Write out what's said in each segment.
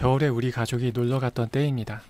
겨울에 우리 가족이 놀러 갔던 때입니다.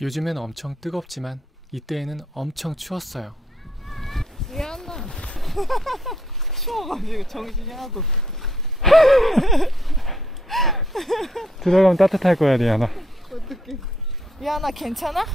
요즘엔 엄청 뜨겁지만 이때에는 엄청 추웠어요. 미안하. 추워가지고 정신이 하나도. 들어가면 따뜻할 거야, 리아나. 어떡해. 미안하 괜찮아?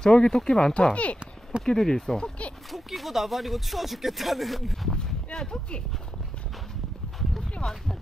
저기 토끼 많다. 토끼. 토끼들이 있어. 토끼. 토끼고 나발이고 추워 죽겠다는. 야 토끼. 토끼 많다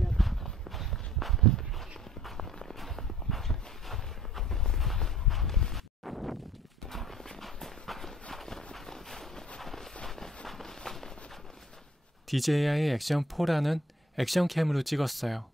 DJI의 액션 4라는 액션캠으로 찍었어요.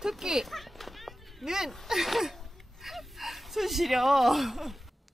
토끼. 는. 손 시려.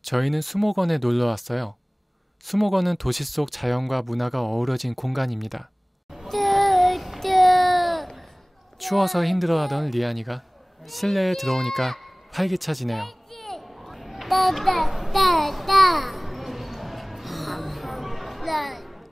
저희는 수목원에 놀러 왔어요. 수목원은 도시 속 자연과 문화가 어우러진 공간입니다. 추워서 힘들어하던 리안이가 실내에 들어오니까 활기차지네요.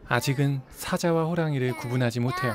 아직은 사자와 호랑이를 구분하지 못해요.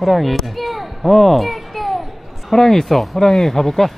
호랑이. 어. 호랑이 있어. 호랑이 가볼까?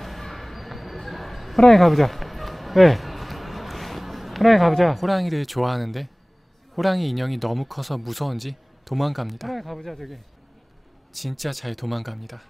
호랑이 가보자. 네. 호랑이 가보자. 호랑이를 좋아하는데 호랑이 인형이 너무 커서 무서운지 도망갑니다. 호랑이 가보자 저기. 진짜 잘 도망갑니다.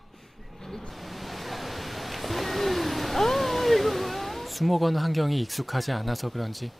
수목원 환경이 익숙하지 않아서 그런지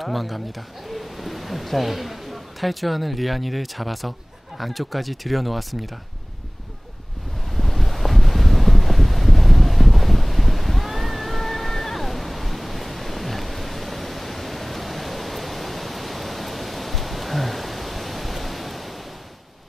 도망갑니다. 자, 탈주하는 리안이를 잡아서 안쪽까지 들여놓았습니다.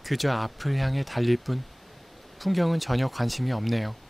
그저 앞을 향해 달릴 뿐 풍경은 전혀 관심이 없네요.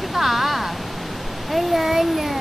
크다.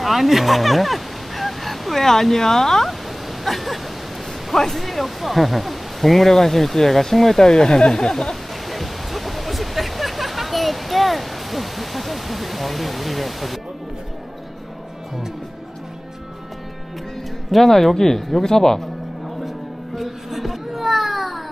아니 네. 왜 아니야? 관심이 없어. 동물에 관심 있지 얘가 식물 따위에 관심 있겠어. 저거 보고 싶대. 아, 우리 우리 저기. 어. 야나 여기 여기 서봐.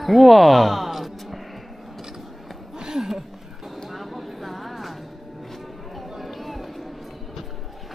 우와.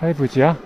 하이브지야?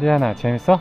리아나 재밌어?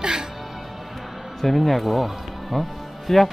재밌냐고? 어? 띠야?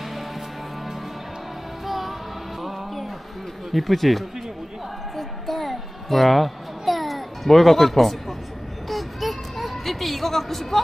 이쁘지? 뭐야? 뭘 갖고 싶어? 띠띠 이거 갖고 싶어?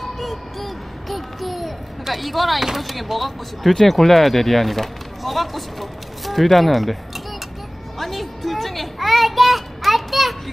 그러니까 이거랑 이거 중에 뭐 갖고 싶어? 둘 중에 골라야 돼 리안이가 뭐 갖고 싶어? 둘 다는 안돼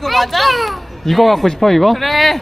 이거 맞아? 이거 갖고 싶어 이거? 그래.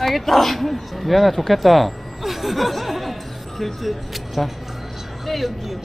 알겠다. 리안아 좋겠다 자네 여기요.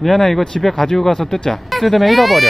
리안아 이거 집에 가지고 가서 뜯자 뜯으면 잃어버려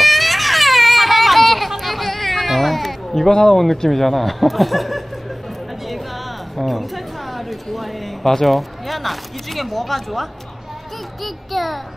어? 이거 사다 온 느낌이잖아 아니 얘가 어. 경찰차를 좋아해. 맞아 리안아 이 중에 뭐가 좋아?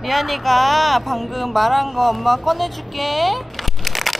리안이가 방금 말한 거 엄마 꺼내줄게.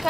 자,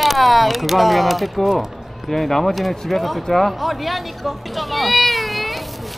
야 여기 그거 있다. 뜯고 리안이 나머지는 집에서 뜯자 어 리안이 거 있잖아.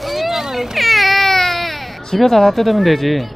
여기 있잖아 여기. 집에서 다 뜯으면 되지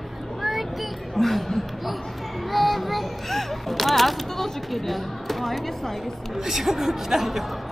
아 알았어 뜯어줄게 리안이. 어 알겠어 알겠어. 저거 기다려.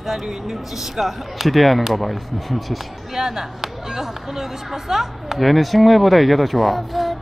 기다리고 있는 지시가. 기대하는 거 봐, 진짜. 리안아 이거 갖고 놀고 싶었어? 얘는 식물보다 이게 더 좋아. 응.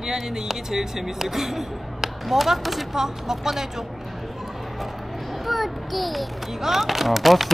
리안이는 이게 제일 재밌을 거야. 뭐 갖고 싶어? 뭐 꺼내줘. 이거? 어, 버스.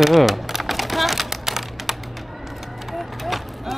자. 어?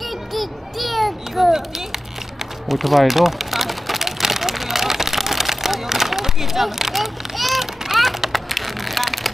이거 띠띠? 오토바이도. 자. 여기, 여기, 여기 있잖아.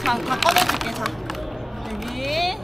자, 다 꺼내줄게, 자. 여기,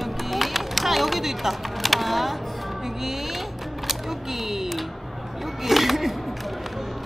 여기. 자, 여기도 있다. 자, 여기, 여기, 여기.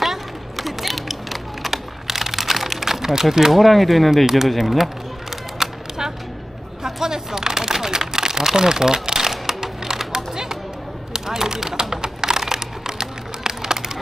자, 됐지? 아, 저 뒤에 호랑이도 있는데 이게 더 재밌냐? 자, 다. 꺼냈어. 없어 이거. 다 꺼냈어. 없지? 아 여기 있다.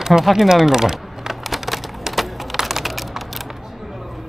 확인하는 거 봐.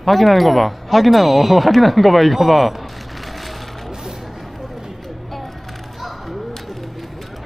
확인하는 거 봐. 확인하는 어, 확인하는 거 봐. 이거 봐.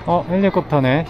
어 헬리콥터네.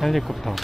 헬리콥터.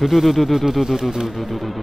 두두두두두두두두두두두두.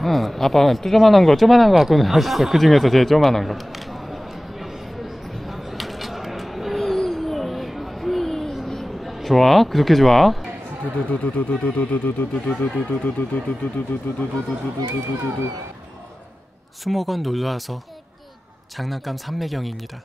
응, 아빠 또 조만한 거, 조만한 거 갖고는 하셨어. 그 중에서 제일 조만한 거. 좋아? 그렇게 좋아? 수목원 놀러 와서 장난감 삼매경입니다.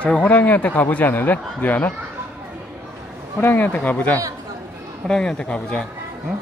저희 호랑이한테 가보지 않을래? 리아나? 호랑이한테 가보자. 호랑이한테 가보자. 응?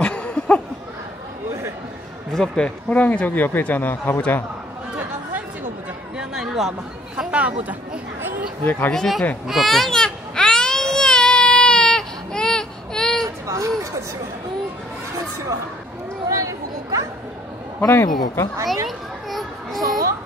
무섭대. 호랑이 저기 옆에 있잖아. 가보자. 제가 사진 찍어보자. 리안아 일로 와봐. 갔다 와보자. 얘 가기 싫대. 무섭대. 가지 마. 가지 마. 호랑이 보고 올까? 호랑이 보고 올까? 무서워?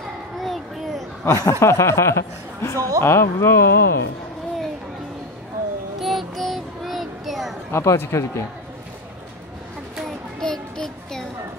무서워? 아 무서워. 어. 아빠가 지켜줄게.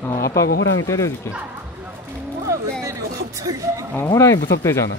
어, 아빠가 호랑이 때려줄게. 호랑이 왜 때려 갑자기? 어, 호랑이 무섭대잖아.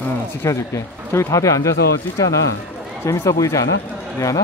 어, 지켜줄게. 저기 다들 앉아서 찍잖아. 재밌어 보이지 않아? 리아나?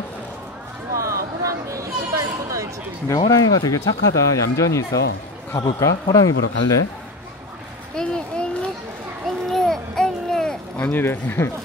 와 호랑이 이쁘다 이쁘다 지금. 근데 호랑이가 되게 착하다. 얌전히 있어. 가볼까? 호랑이 보러 갈래? 아니래.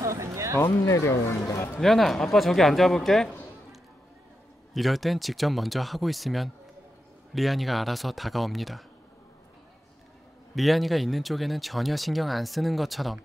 범 내려온다. 리아나, 아빠 저기 앉아볼게. 이럴 땐 직접 먼저 하고 있으면 리안이가 알아서 다가옵니다. 리안이가 있는 쪽에는 전혀 신경 안 쓰는 것처럼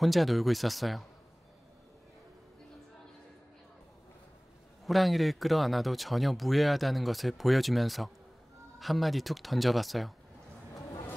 혼자 놀고 있었어요. 호랑이를 끌어안아도 전혀 무해하다는 것을 보여주면서 한마디 툭 던져봤어요.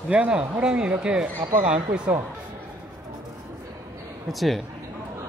리안아, 호랑이 이렇게 아빠가 안고 있어. 그치?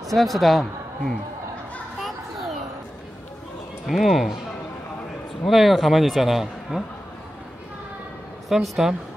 쓰담쓰담. 응. 응. 호랑이가 가만히 있잖아. 응? 쓰담쓰담.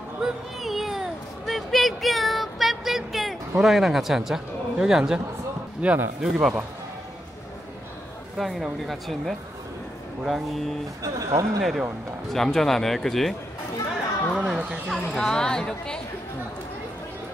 호랑이랑 같이 앉자. 여기 앉아. 리안아, 여기 봐봐. 호랑이랑 우리 같이 있네. 호랑이 범 내려온다. 얌전하네, 그지? 이거는 이렇게 찍으면 되나? 아 이렇게?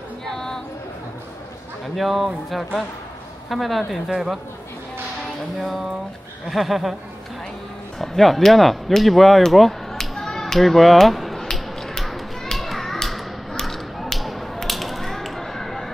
안녕. 안녕, 인사할까? 카메라한테 인사해봐. 안녕. 어, 야, 리안아, 여기 뭐야, 이거? 여기 뭐야?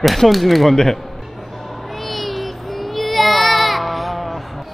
왜 던지는 건데?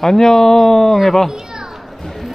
안녕 해봐.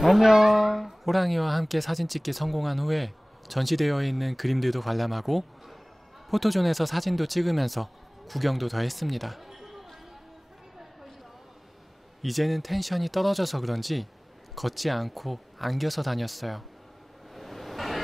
안녕. 호랑이와 함께 사진 찍기 성공한 후에 전시되어 있는 그림들도 관람하고 포토존에서 사진도 찍으면서 구경도 더 했습니다. 이제는 텐션이 떨어져서 그런지 걷지 않고 안겨서 다녔어요.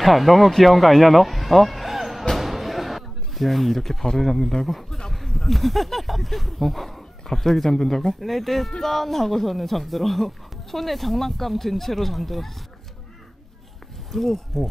야, 너무 귀여운 거 아니냐 너? 어? 디안이 이렇게 바로 잡는다고? 어? 갑자기 잠든다고? 레드 썬 하고서는 잠들어. 손에 장난감 든 채로 잠들었어. 오. 오.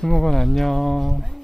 스모건 안녕.